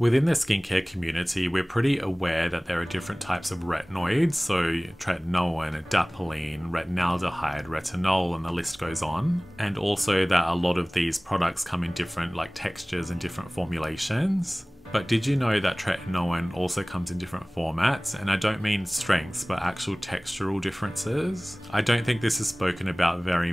Within the skincare community, we're pretty aware that there are different types of retinoids, so tretinoin, adapalene, retinaldehyde, retinol, and the list goes on. And also that a lot of these products come in different like textures and different formulations. But did you know that tretinoin also comes in different formats? And I don't mean strengths, but actual textural differences. I don't think this is spoken about very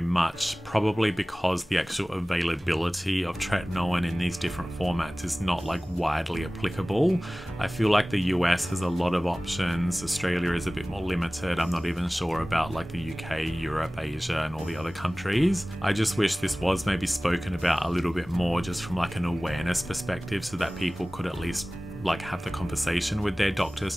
much, probably because the actual availability of tretinoin in these different formats is not like widely applicable. I feel like the US has a lot of options, Australia is a bit more limited. I'm not even sure about like the UK, Europe, Asia, and all the other countries. I just wish this was maybe spoken about a little bit more just from like an awareness perspective so that people could at least like have the conversation with their doctors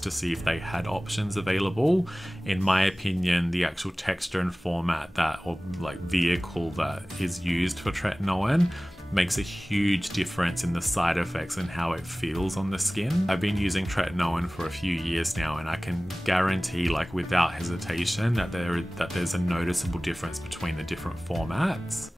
to see if they had options available. In my opinion, the actual texture and format that or like vehicle that is used for tretinoin makes a huge difference in the side effects and how it feels on the skin. I've been using tretinoin for a few years now and I can guarantee like without hesitation that there that there's a noticeable difference between the different formats.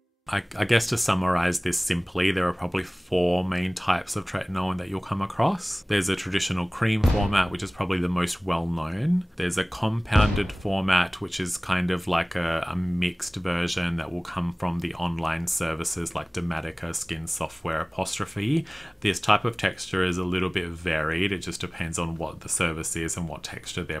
I, I, guess to summarize this simply, there are probably four main types of tretinoin that you'll come across. There's a traditional cream format, which is probably the most well known. There's a compounded format, which is kind of like a, a mixed version that will come from the online services like Dermatica, Skin Software, Apostrophe. This type of texture is a little bit varied. It just depends on what the service is and what texture they're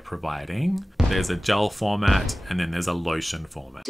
providing. There's a gel format, and then there's a lotion format.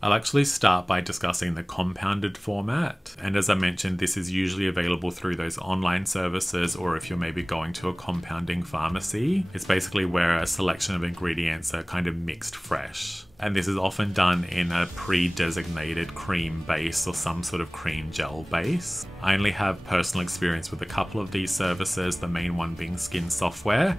I'll actually start by discussing the compounded format. And as I mentioned, this is usually available through those online services or if you're maybe going to a compounding pharmacy. It's basically where a selection of ingredients are kind of mixed fresh and this is often done in a pre-designated cream base or some sort of cream gel base. I only have personal experience with a couple of these services, the main one being Skin Software,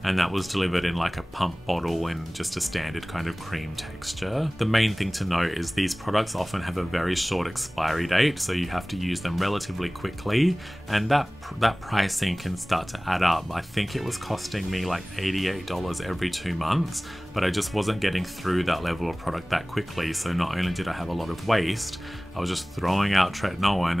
and that was delivered in like a pump bottle in just a standard kind of cream texture. The main thing to note is these products often have a very short expiry date, so you have to use them relatively quickly, and that that pricing can start to add up. I think it was costing me like $88 every two months, but I just wasn't getting through that level of product that quickly. So not only did I have a lot of waste, I was just throwing out tretinoin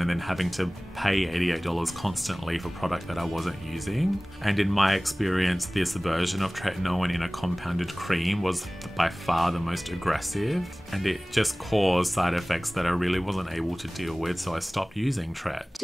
and then having to pay $88 constantly for product that I wasn't using. And in my experience, this version of tretinoin in a compounded cream was by far the most aggressive and it just caused side effects that I really wasn't able to deal with, so I stopped using Tret.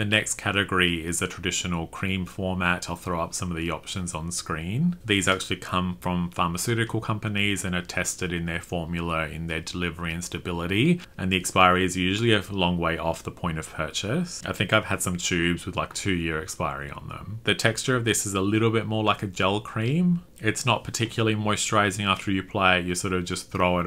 The next category is a traditional cream format. I'll throw up some of the options on screen. These actually come from pharmaceutical companies and are tested in their formula, in their delivery and stability. And the expiry is usually a long way off the point of purchase. I think I've had some tubes with like two year expiry on them. The texture of this is a little bit more like a gel cream. It's not particularly moisturizing after you apply it, you sort of just throw it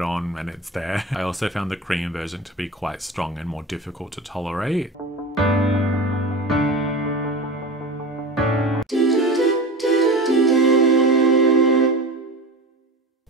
on and it's there. I also found the cream version to be quite strong and more difficult to tolerate.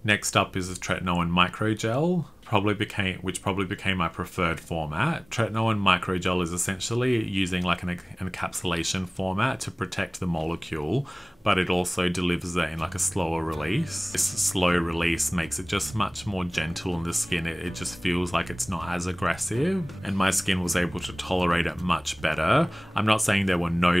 Next up is the tretinoin microgel probably became which probably became my preferred format. Tretinoin microgel is essentially using like an, encapsulation format to protect the molecule, but it also delivers it in like a slower release. This slow release makes it just much more gentle on the skin. It, it just feels like it's not as aggressive, and my skin was able to tolerate it much better. I'm not saying there were no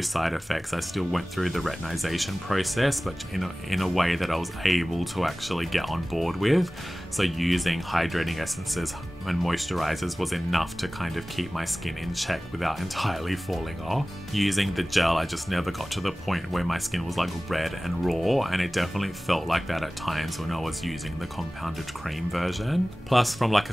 side effects. I still went through the retinization process, but in a, in a way that I was able to actually get on board with. So using hydrating essences and moisturizers was enough to kind of keep my skin in check without entirely falling off. Using the gel, I just never got to the point where my skin was like red and raw, and it definitely felt like that at times when I was using the compounded cream version. Plus, from like a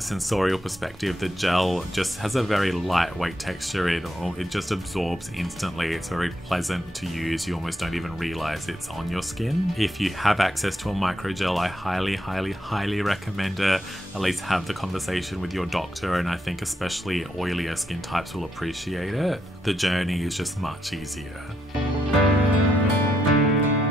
sensorial perspective, the gel just has a very lightweight texture. It, it just absorbs instantly. It's very pleasant to use. You almost don't even realize it's on your skin. If you have access to a microgel, I highly, highly, highly recommend it. At least have the conversation with your doctor, and I think especially oilier skin types will appreciate it. The journey is just much easier.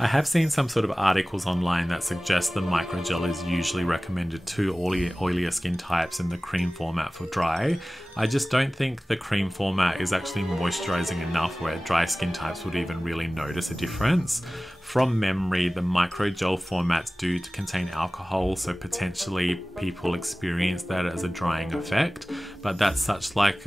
I have seen some sort of articles online that suggest the microgel is usually recommended to oily, oilier skin types in the cream format for dry. I just don't think the cream format is actually moisturizing enough where dry skin types would even really notice a difference. From memory, the microgel formats do contain alcohol, so potentially people experience that as a drying effect, but that's such like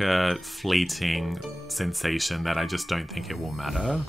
a fleeting sensation that I just don't think it will matter.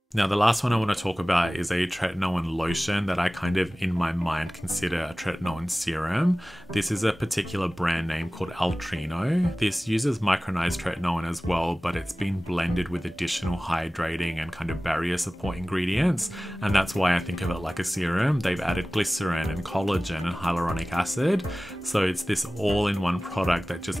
Now, the last one I want to talk about is a tretinoin lotion that I kind of, in my mind, consider a tretinoin serum. This is a particular brand name called Altreno. This uses micronized tretinoin as well, but it's been blended with additional hydrating and kind of barrier support ingredients. And that's why I think of it like a serum. They've added glycerin and collagen and hyaluronic acid. So it's this all in one product that just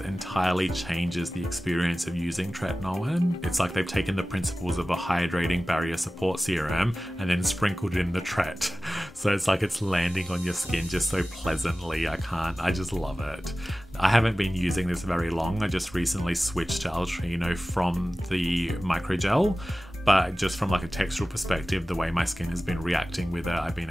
entirely changes the experience of using tretinoin. It's like they've taken the principles of a hydrating barrier support serum and then sprinkled in the tret. So it's like it's landing on your skin just so pleasantly. I can't, I just love it. I haven't been using this very long. I just recently switched to Altreno from the microgel but just from like a textural perspective the way my skin has been reacting with it i've been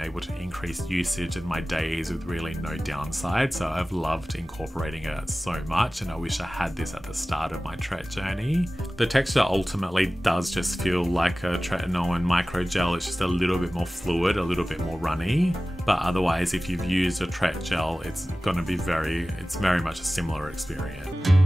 able to increase usage in my days with really no downside. So i've loved incorporating it so much and i wish i had this at the start of my tret journey. The texture ultimately does just feel like a tretinoin micro gel it's just a little bit more fluid a little bit more runny. But otherwise if you've used a tret gel it's going to be very it's very much a similar experience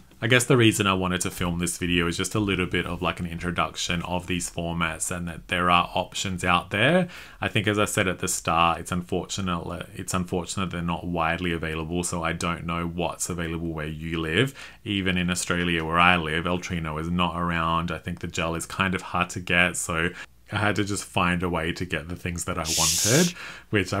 I guess the reason I wanted to film this video is just a little bit of like an introduction of these formats and that there are options out there. I think as I said at the start, it's unfortunate it's unfortunate they're not widely available, so I don't know what's available where you live. Even in Australia where I live, Altreno is not around. I think the gel is kind of hard to get, so I had to just find a way to get the things that I wanted, which I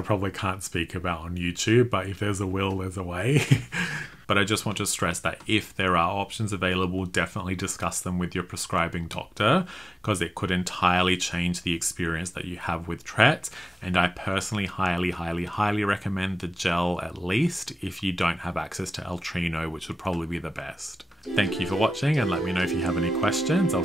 probably can't speak about on YouTube, but if there's a will, there's a way. but I just want to stress that if there are options available, definitely discuss them with your prescribing doctor because it could entirely change the experience that you have with Tret. And I personally highly, highly, highly recommend the gel at least if you don't have access to Altreno, which would probably be the best. Thank you for watching and let me know if you have any questions. I'll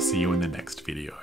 see you in the next video.